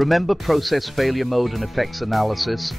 Remember process failure mode and effects analysis?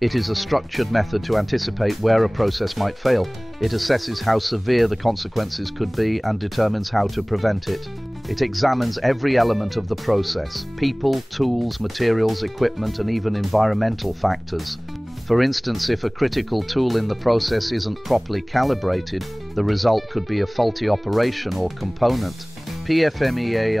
It is a structured method to anticipate where a process might fail. It assesses how severe the consequences could be and determines how to prevent it. It examines every element of the process people, tools, materials, equipment, and even environmental factors. For instance, if a critical tool in the process isn't properly calibrated, the result could be a faulty operation or component. PFMEA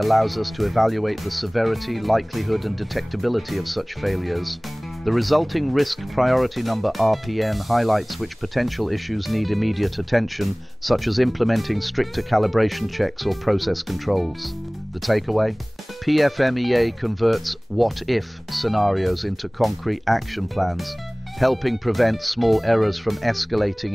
allows us to evaluate the severity, likelihood, and detectability of such failures. The resulting risk priority number RPN highlights which potential issues need immediate attention, such as implementing stricter calibration checks or process controls. The takeaway? PFMEA converts what if scenarios into concrete action plans, helping prevent small errors from escalating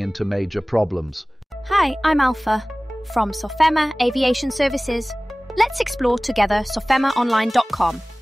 into major problems. Hi, I'm Alpha from Sofema Aviation Services. Let's explore together sofemaonline.com.